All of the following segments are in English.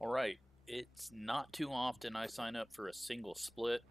Alright, it's not too often I sign up for a single split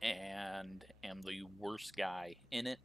and am the worst guy in it,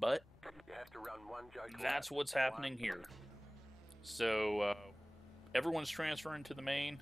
but that's what's happening here. So, uh, everyone's transferring to the main.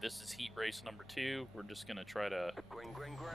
This is heat race number two. We're just going to try to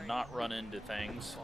not run into things.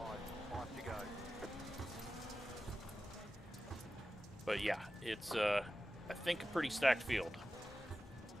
But yeah, it's, uh, I think, a pretty stacked field.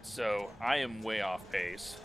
So I am way off pace.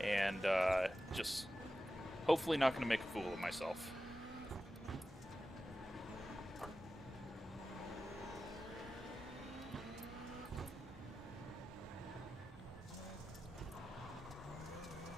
And uh, just hopefully not going to make a fool of myself.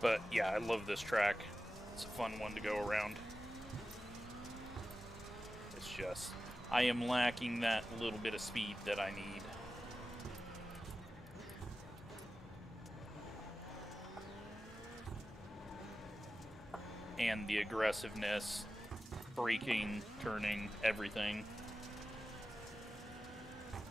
But yeah, I love this track. It's a fun one to go around. Just I am lacking that little bit of speed that I need. And the aggressiveness, braking, turning, everything.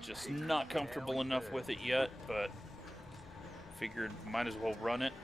Just not comfortable enough with it yet, but figured might as well run it.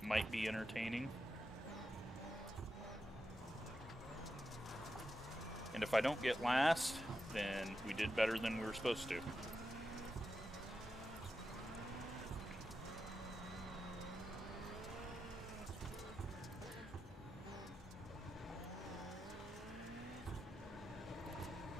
Might be entertaining. And if I don't get last, then we did better than we were supposed to.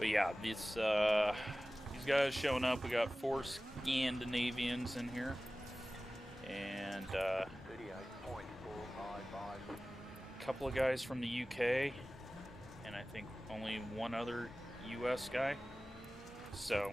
But yeah, these uh, these guys showing up. We got four Scandinavians in here, and uh, a couple of guys from the UK and I think only one other US guy. So,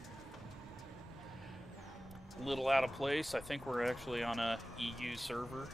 a little out of place. I think we're actually on a EU server.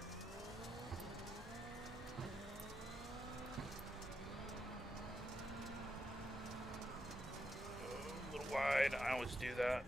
A little wide. I always do that.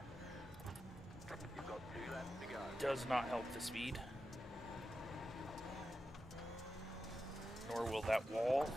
Does not help the speed. Nor will that wall.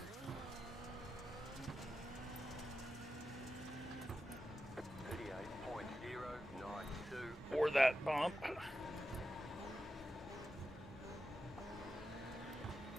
That bump.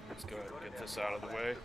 Let's go ahead and get this out of the way.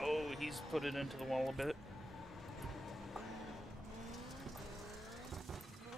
Oh, he's put it into the wall a bit.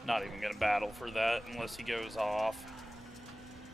Not even going to battle for that unless he goes off.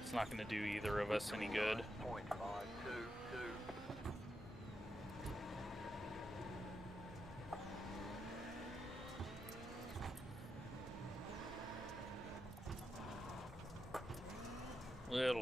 It's not going to do either of us any good. Little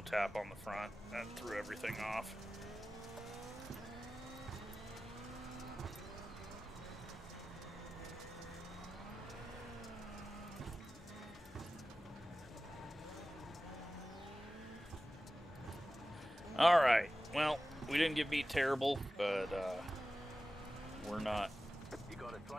tap on the front. That threw everything off. Alright, well, we didn't get beat terrible, but uh, we're not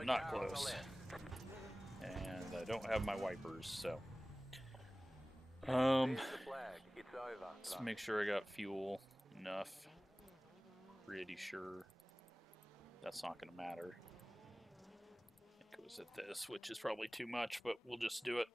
not close. And I don't have my wipers, so... Um, let's make sure I got fuel enough. Pretty sure that's not going to matter. It goes at this, which is probably too much, but we'll just do it.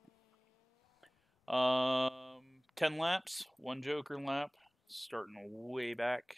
Um, 10 laps, one Joker lap, starting way back.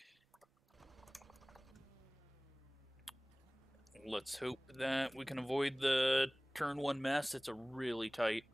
Let's hope that we can avoid the turn one mess. It's a really tight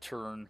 turn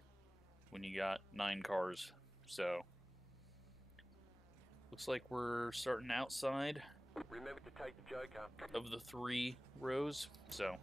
when you got nine cars. So looks like we're starting outside of the three rows. So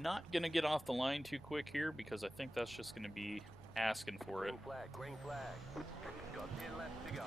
not gonna get off the line too quick here because I think that's just gonna be asking for it. Flag, green flag. Got 10 laps to go.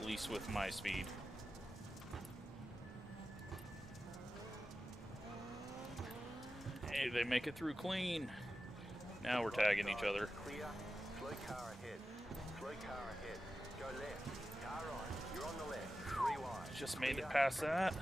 At least with my speed. Hey, they make it through clean. Now we're tagging each other. Clear. Slow car ahead. Slow car ahead. Go left. Car on. You're on the left. Three. Just made it past that.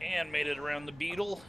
And made it around the beetle.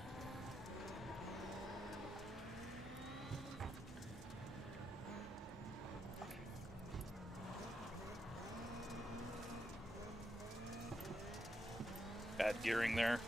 Bad gearing there.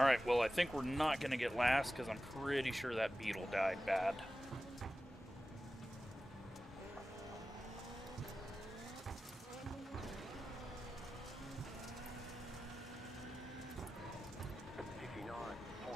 Alright, well I think we're not going to get last because I'm pretty sure that beetle died bad.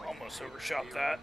Almost overshot that.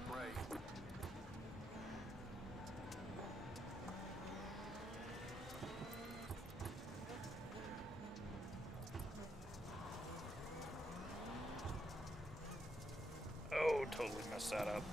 Oh, totally messed that up.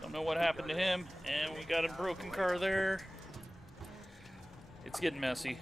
Don't know what happened to him, and we got a broken car there. It's getting messy.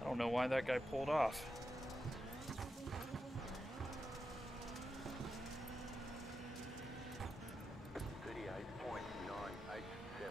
I don't know why that guy pulled off.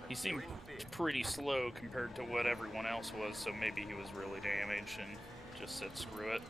He seemed pretty slow compared to what everyone else was, so maybe he was really damaged and just said screw it.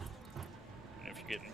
And if you're getting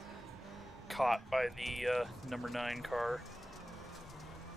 caught by the uh, number 9 car,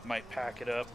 might pack it up.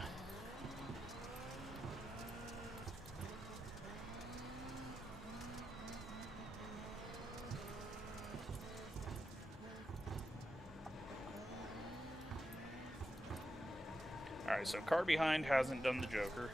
Alright, so car behind hasn't done the Joker.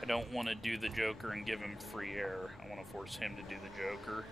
I don't want to do the Joker and give him free air. I want to force him to do the Joker.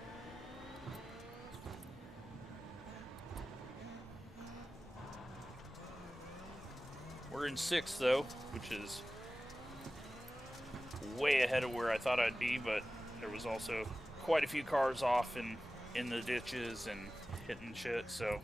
We're in sixth, though, which is way ahead of where I thought I'd be, but there was also quite a few cars off in, in the ditches and hitting shit, so...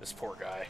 This poor guy.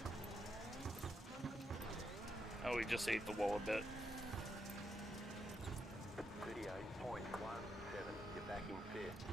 Oh, he just ate the wall a bit. 38.17, you're back in fifth.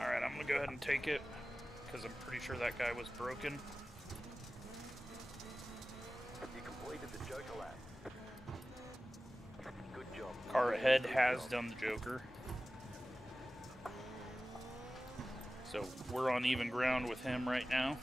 Alright, I'm gonna go ahead and take it, because I'm pretty sure that guy was broken. You completed the Joker lap. Good job. Car ahead has done the Joker. So we're on even ground with him right now.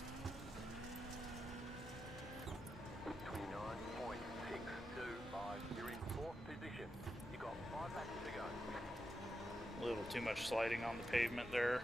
29.625, you're in fourth position. You got five laps to go. A little too much sliding on the pavement there.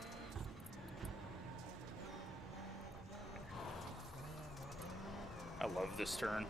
I love this turn.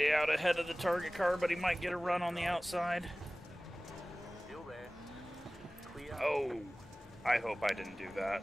Stay out ahead of the target car, but he might get a run on the outside. Still there. Clear. Oh, I hope I didn't do that.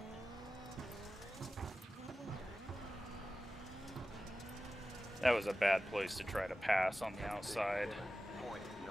That was a bad place to try to pass on the outside.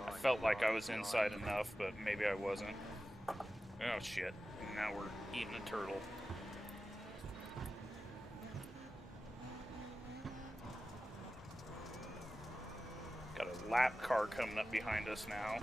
I felt like I was inside enough, but maybe I wasn't. Oh shit. Now we're eating a turtle. Lap car coming up behind us now.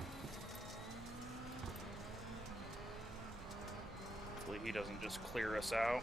Hopefully he doesn't just clear us out.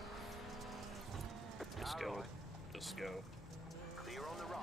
Just go. Just go. Clear on the right.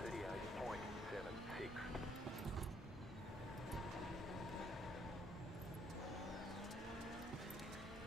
Thirty-eight point seven six.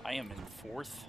I in fourth.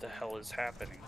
The hell is happening?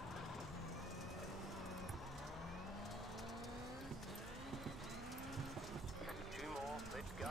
Two more. Let's go.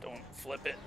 Don't flip it.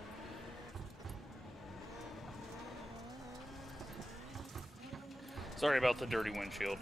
Sorry about the dirty windshield.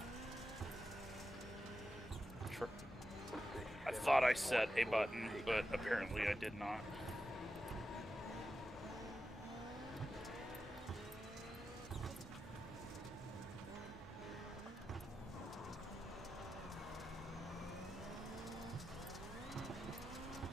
set a button, but apparently I did not.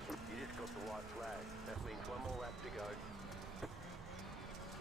You just got the white flag. That means one more lap to go.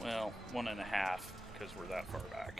Well, one and a half, because we're that far back.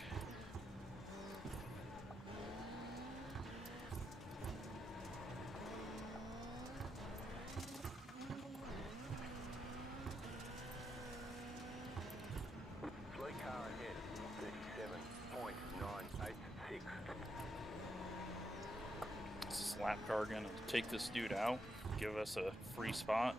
Car gonna take this dude out, give us a free spot.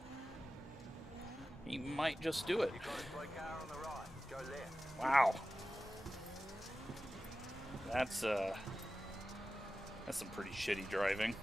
He might just do it. Wow. That's uh that's some pretty shitty driving.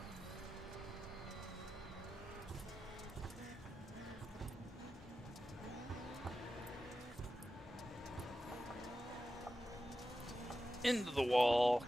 Into the wall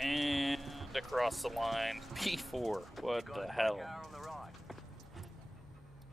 and across the line. P4. What the hell?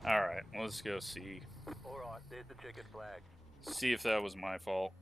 Alright, let's go see. Alright, there's the flag. See if that was my fault.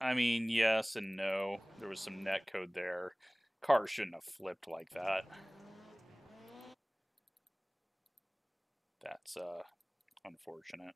I mean, yes and no. There was some net code there. Car shouldn't have flipped like that. That's uh, unfortunate.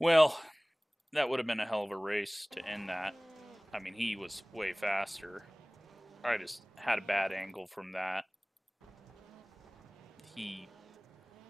Well, that would have been a hell of a race to end that. I mean, he was way faster. I just had a bad angle from that he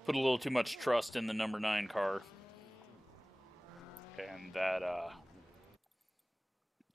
put a little too much trust in the number nine car. And that, uh,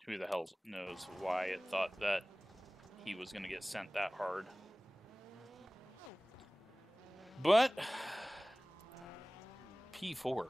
who the hell knows why it thought that he was going to get sent that hard. But, P4.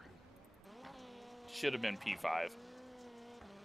Should have been P5.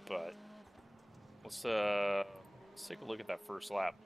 But, let's, uh, let's take a look at that first lap.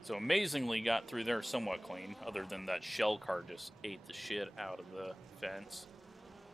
So amazingly got through there somewhat clean, other than that shell car just ate the shit out of the fence.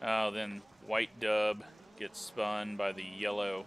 Uh, then white dub gets spun by the yellow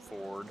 Ford.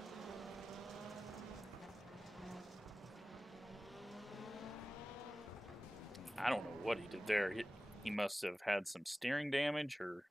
I don't know what he did there. He, he must have had some steering damage or...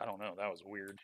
I don't know. That was weird.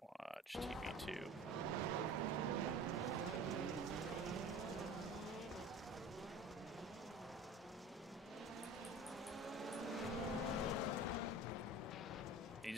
Watch TV2.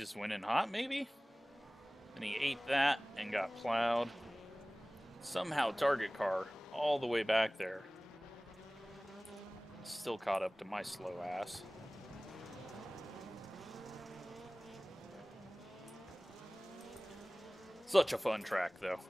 Just went in hot, maybe? And he ate that and got plowed. Somehow target car all the way back there. Still caught up to my slow ass. Such a fun track, though.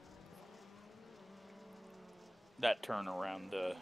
That turn around the uh,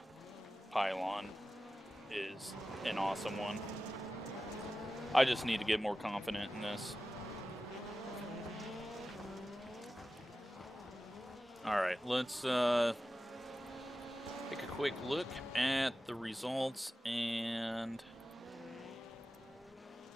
pylon is an awesome one. I just need to get more confident in this. Alright, let's uh, take a quick look at the results and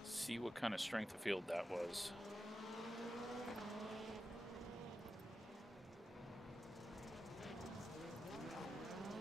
see what kind of strength of field that was.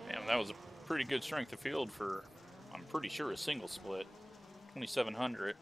Damn, that was a pretty good strength of field for, I'm pretty sure, a single split. 2700.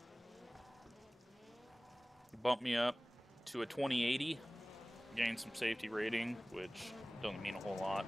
Bumped me up to a 2080. Gained some safety rating, which doesn't mean a whole lot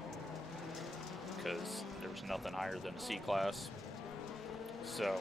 because there's nothing higher than a C class. So,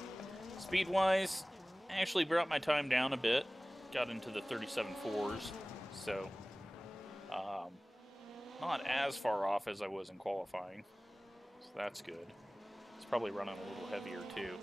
speed-wise, actually brought my time down a bit. Got into the 37 fours, so um, not as far off as I was in qualifying so that's good. It's probably running a little heavier too.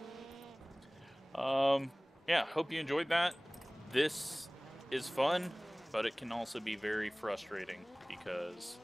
Um, yeah, hope you enjoyed that. This is fun. but it can also be very frustrating because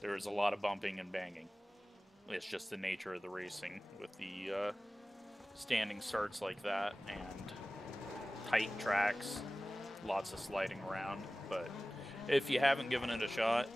there is a lot of bumping and banging. It's just the nature of the racing with the uh, standing starts like that and tight tracks, lots of sliding around. But if you haven't given it a shot,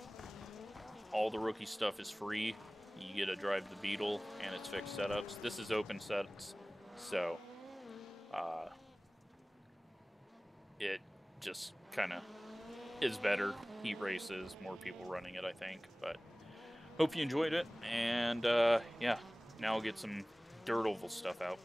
all the rookie stuff is free. You get to drive the Beetle and its fixed setups. This is open sets, so uh, it just kind of is better. Heat races, more people running it, I think. But hope you enjoyed it, and uh, yeah, now I'll get some dirt oval stuff out.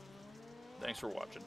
Thanks for watching.